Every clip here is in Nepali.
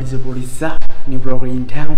What is up, what is up? New blogger in town.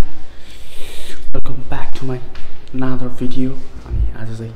Welcome back to my another video. अनि आज चाहिँ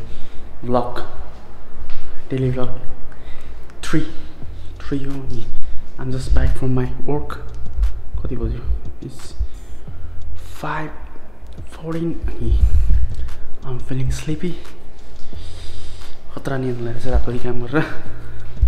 vlog daily vlog three three हो अनि I'm just back from my work कति बज्यो इट्स फाइभ फोर्टिन अनि I'm feeling sleepy खतरा निन्द्रा रातभरि काम गरेर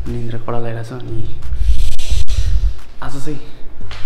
निन्द्रा कडा लगाइरहेको छ अनि आज चाहिँ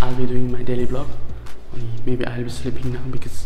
I'll be doing my daily vlog अनि maybe I'll be sleeping now because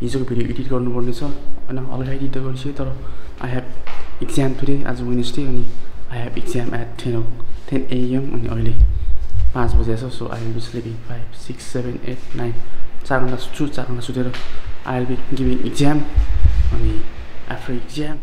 हिजोको भिडियो एडिट गर्नुपर्ने छ होइन हल्का एडिट त गरिसकेँ तर आई हेभ इक्जाम टुडे आज वेनेसडे अनि I have exam at ten o ten AM अनि अहिले पाँच बजे छ so I will be sleeping five six seven eight nine चार घन्टा सुत्छु चार घन्टा सुतेर आई बी गिभिङ इक्जाम अनि आफ्टर इक्जाम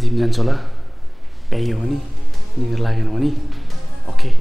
जिम जान्छु होला भ्याइयो भने निन्द्रा लागेन भने okay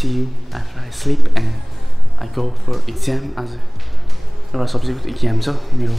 see you after I sleep and I go for exam आज एउटा सब्जेक्टको इक्जाम छ मेरो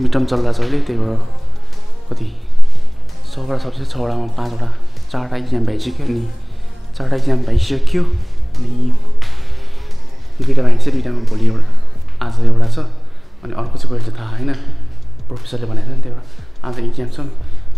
मिड टर्म चलिरहेको छ अहिले त्यही भएर कति? छवटा सब्जेक्ट छवटामा पाँचवटा चारवटा इक्जाम भइसक्यो अनि चारवटा इक्जाम भइसक्यो अनि दुइटा चाहिँ दुइटामा भोलि एउटा आज एउटा छ अनि अर्को चाहिँ कहिले थाहा होइन। प्रोफेसरले भनेको छ नि त्यही भएर आज इक्जाम छ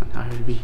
अनि I will be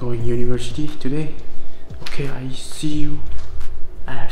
going university today okay I see you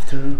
After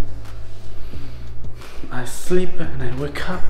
I sleep and I wake up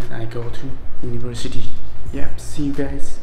and I go to university. Yep, see you guys.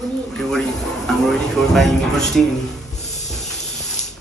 Okay, what you, I'm ready for my university अनि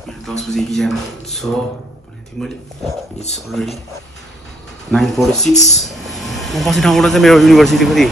मेरो दस बजी इक्जाम छ भनेको थिएँ मैले it's already nine forty six म बस्ने ठाउँबाट चाहिँ मेरो युनिभर्सिटी कति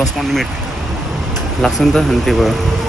दस पन्ध्र मिनट लाग्छ नि त अनि त्यही भएर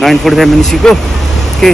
नाइन पर्थ मिसीको के?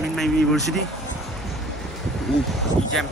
मिङमा युनिभर्सिटी इक्जाम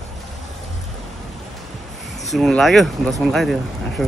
सुरुमा लाग्यो दस मन लाग्यो त्यो आफू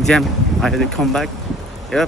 इक्जाम आयोदेखि ठम्बा हेरियो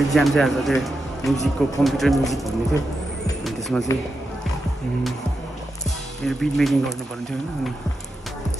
इक्जाम चाहिँ हाल्छ म्युजिकको कम्प्युटर म्युजिक भन्ने थियो। अनि त्यसमा चाहिँ मेरो बिट मेकिङ गर्नुपर्ने थियो होइन अनि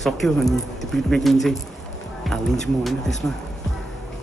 सक्यो। अनि त्यो बिट मेकिङ चाहिँ हालिदिन्छु म होइन त्यसमा।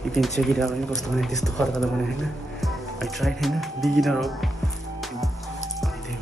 यु क्यान चेक इट कस्तो बनायो त्यस्तो खर्का त बनायो होइन। आई ट्राई होइन बिगिनर हो अनि त्यही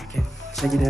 you can check it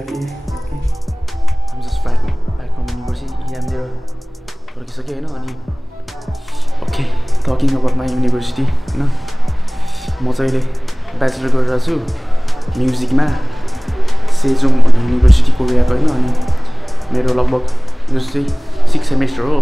um just back back from university exam दिएर फर्किसकेँ होइन अनि okay talking about my university होइन। म चाहिँ अहिले ब्याचलर गरिरहेको छु म्युजिकमा सेजोङ युनिभर्सिटी कोरियाको होइन अनि मेरो लगभग यो चाहिँ सिक्स सेमेस्टर हो।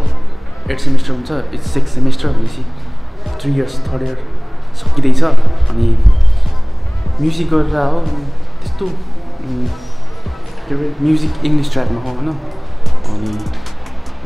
एट सेमेस्टर हुन्छ इट्स सिक्स सेमेस्टर भनेपछि थ्री इयर्स थर्ड इयर सकिँदैछ। अनि म्युजिक गरेर हो त्यस्तो के अरे म्युजिक इङ्ग्लिस ट्र्याकमा हो होइन। अनि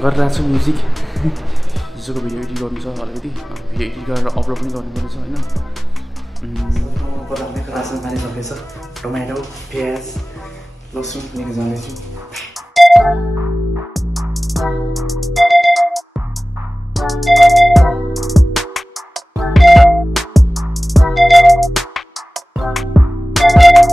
गरिरहेको छु म्युजिक। हिजोको भिडियो एडिट गर्नु छ अलिकति भिडियो एडिट गरेर अपलोड पनि गर्नुपर्ने छ होइन। बनाउने रासन पानी सकेछ टोमेटो प्याज लसुन लिएर जाँदैछु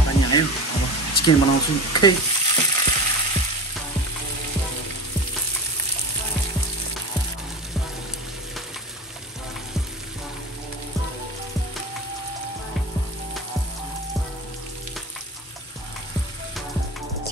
पानी आयो अब चिकन बनाउँछु खै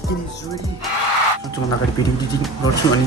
त्योभन्दा अगाडि भिडियो एडिटिङ गर्छु अनि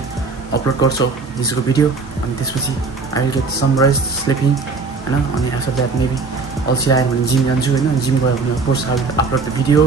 अपलोड गर्छु हिजोको भिडियो अनि त्यसपछि I get some rest sleeping होइन? अनि आफ्टर द्याट मेबी अल्छी आयो भने जिम जान्छु होइन? जिम गयो भने of course I upload the video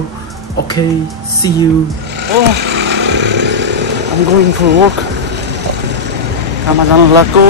okay see you um going for work काममा जानु लाग्यो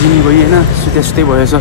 जिम गयो होइन? सुते सुत्दै भएछ।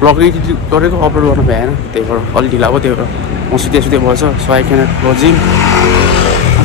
ब्लग एडिट गरेको अपलोड गर्नु भएन त्यही भएर अलिक ढिला भयो त्यही भएर म सुते सुते भएछ। So I can gym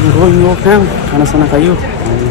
I'm going to work now. Anasana kayo? Um,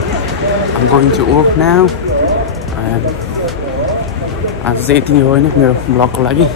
I'm going to work now. I'm the eating yun, mayroon vlog ko lagi.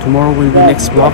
tomorrow will be next vlog.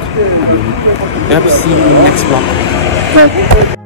Yep, see you in next vlog.